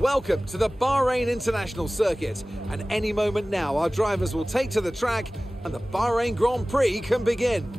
Welcome to the Bahrain International Circuit, and any moment now our drivers will take to the track and the Bahrain Grand Prix can begin.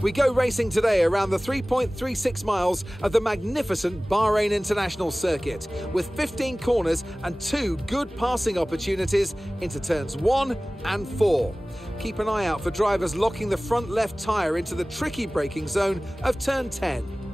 We go racing today around the 3.36 miles of the magnificent Bahrain International Circuit, with 15 corners and two good passing opportunities into turns 1 and 4. Keep an eye out for drivers locking the front left tyre into the tricky braking zone of turn 10.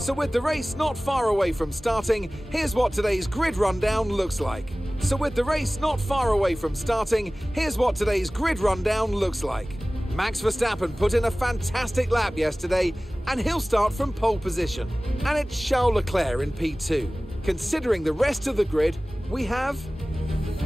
So with the race not far away from starting, here's what today's grid rundown looks like. So with the race not far away from starting, here's what today's grid rundown looks like. Max Verstappen put in a fantastic lap yesterday, and he'll start from pole position. And it's Charles Leclerc in P2. Considering the rest of the grid, we have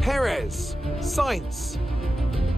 Perez, Sainz,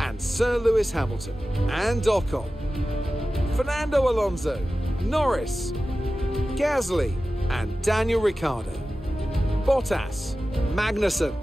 and Sir Lewis Hamilton, and Ocon, Fernando Alonso, Norris, Gasly, and Daniel Ricciardo, Bottas, Magnussen,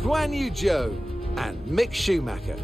Guan Yu Zhou, and Mick Schumacher,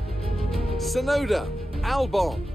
Tsunoda, Albon,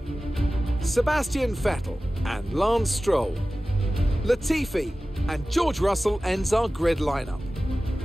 Sebastian Vettel, and Lance Stroll, Latifi, and George Russell ends our grid lineup.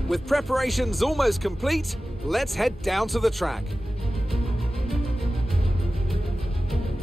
With preparations almost complete, let's head down to the track.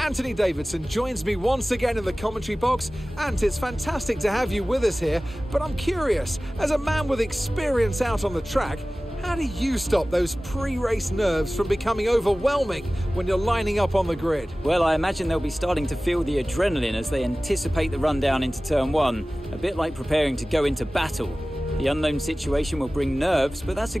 Anthony Davidson joins me once again in the commentary box, and it's fantastic to have you with us here. But I'm curious, as a man with experience out on the track, how do you stop those pre race nerves from becoming overwhelming when you're lining up on the grid? Well, I imagine they'll be starting to feel the adrenaline as they anticipate the rundown into turn one, a bit like preparing to go into battle. The unknown situation will bring nerves, but that's a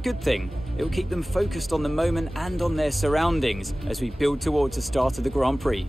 good thing. It will keep them focused on the moment and on their surroundings as we build towards the start of the Grand Prix.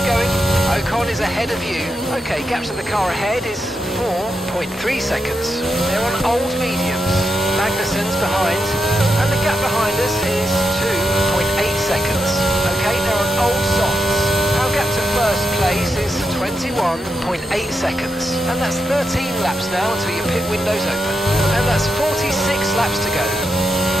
And that's 13 laps now until your pit window's open. And that's 46 laps to go.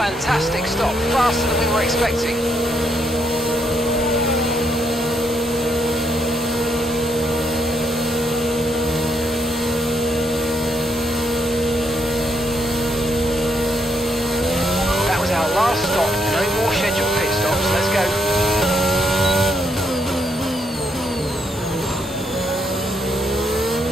Fantastic stop, faster than we were expecting.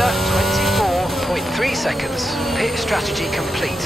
24.3 seconds. Pit strategy complete.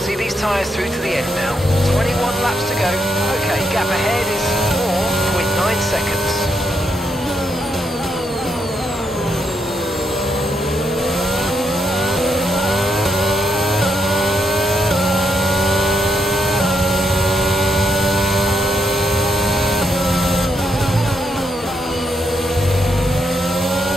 See these tyres through to the end now. 21 laps to go. Okay, gap ahead is 4.9 seconds.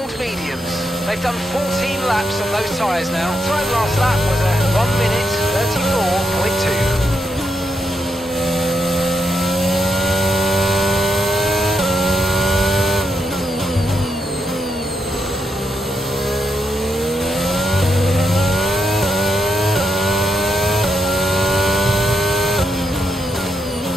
old mediums. They've done 14 laps on those tyres now. Time last lap was a 1 minute 34.2.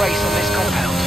race on this compound.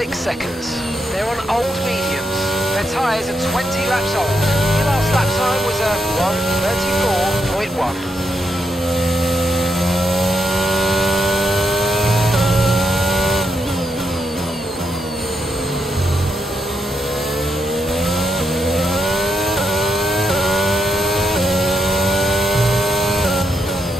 six seconds. They're on old mediums. Their tyres are 20 laps old. The last lap time was a 1:34.1.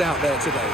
out there today?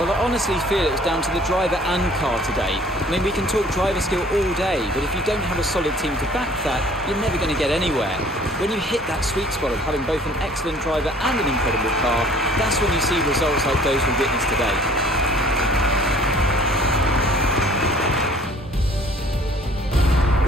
Well, I honestly feel it was down to the driver and car today. I mean, we can talk driver skill all day, but if you don't have a solid team to back that, you're never going to get anywhere. When you hit that sweet spot of having both an excellent driver and an incredible car, that's when you see results like those we witnessed today.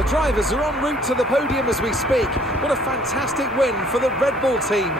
The drivers are en route to the podium as we speak. What a fantastic win for the Red Bull team.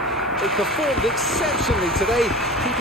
They performed exceptionally today,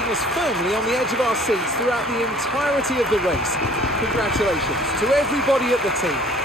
keeping us firmly on the edge of our seats throughout the entirety of the race. Congratulations to everybody at the team.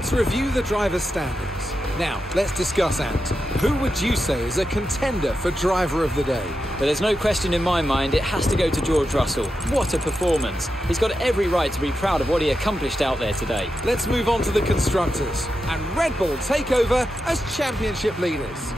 Let's review the driver's standings. Now, let's discuss Ant. Who would you say is a contender for driver of the day? But there's no question in my mind it has to go to George Russell. What a performance. He's got every right to be proud of what he accomplished out there today. Let's move on to the constructors. And Red Bull take over as championship leaders.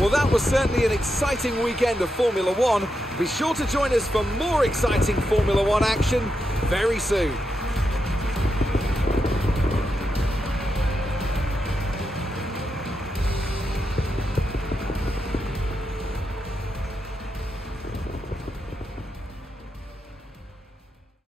Well, that was certainly an exciting weekend of Formula One. Be sure to join us for more exciting Formula One action very soon.